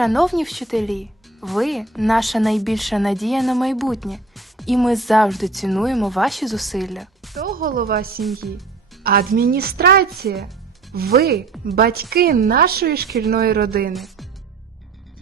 Шановні вчителі, ви наша найбільша надія на майбутнє, і ми завжди цінуємо ваші зусилля. Хто голова сім'ї? Адміністрація. Ви батьки нашої шкільної родини.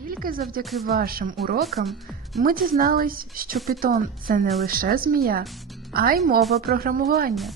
Тільки завдяки вашим урокам ми дізнались, що Python – це не лише змія, а й мова програмування.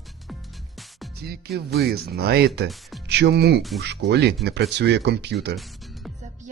Тільки ви знаєте, чому у школі не працює комп'ютер.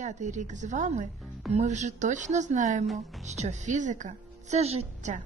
П'ятий рік з вами ми вже точно знаємо, що фізика це життя.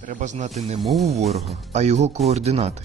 Треба знати не мову ворога, а його координати.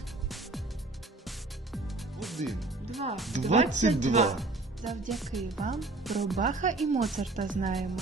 Один. Два. 22. Завдяки вам про Баха і Моцарта знаємо,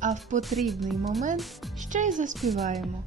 а в потрібний момент ще й заспіваємо.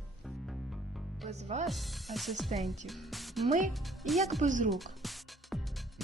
Без вас, асистентів, ми як без рук.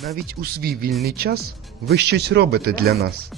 Навіть у свій вільний час ви щось робите для нас.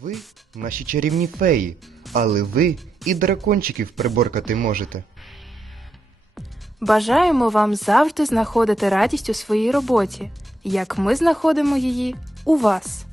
Ви наші чарівні феї, але ви і дракончиків приборкати можете. Бажаємо вам завжди знаходити радість у своїй роботі, як ми знаходимо її у вас.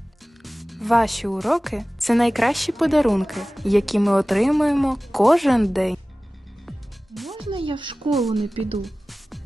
Ваші уроки це найкращі подарунки, які ми отримуємо кожен день. Можна я в школу не піду?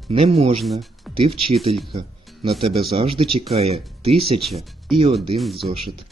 Не можна, ти вчителька. На тебе завжди чекає тисяча і один зошит.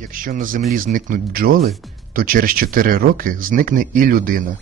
Якщо на землі зникнуть бджоли, то через 4 роки зникне і людина.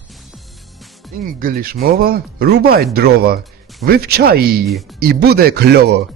Інгліш мова, рубай дрова, вивчай її, і буде кльово.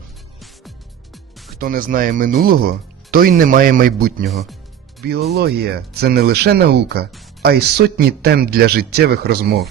Хто не знає минулого, той не має майбутнього. Біологія це не лише наука, а й сотні тем для життєвих розмов.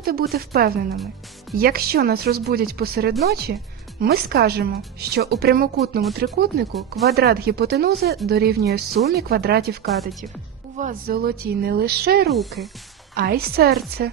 Можете бути впевненими, якщо нас розбудять посеред ночі, ми скажемо, що у прямокутному трикутнику квадрат гіпотенузи дорівнює сумі квадратів катетів. У вас золоті не лише руки, а й серце.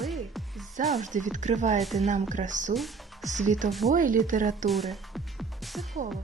Ви завжди відкриваєте нам красу світової літератури. Психолог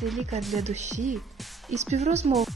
це лікар для душі і співрозмов.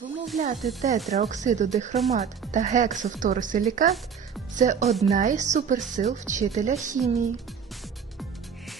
Вимовляти тетраоксиду дихромат та гексофторосилікат – це одна із суперсил вчителя хімії.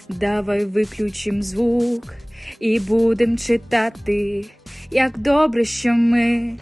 Давай виключим звук і будем читати. Як добре, що ми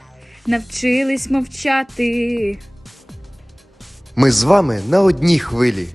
навчились мовчати. Ми з вами на одній хвилі.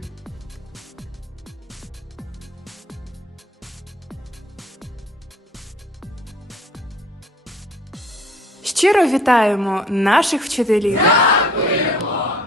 Щиро вітаємо наших вчителів. Дякуємо!